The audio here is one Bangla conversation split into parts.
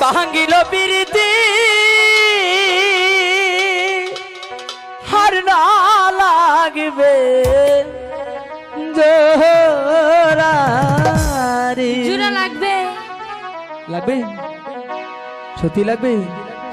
ভাঙিল বিরতি হার না লাগবে জোড়া লাগবে। লাগবে? সত্যি লাগবে?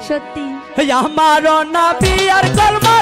সত্যি। আমার না বিয়ার কলমা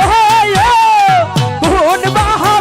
হে কোন বাহা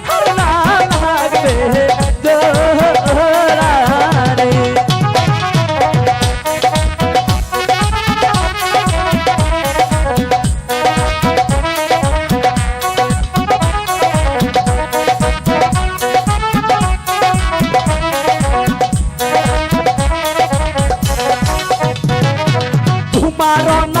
I don't know.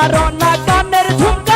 পারো না কানের ঝুমকা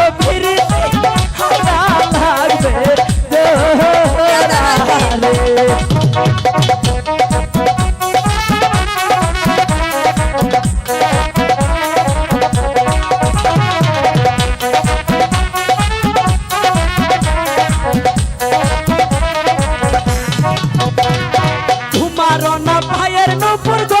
উপর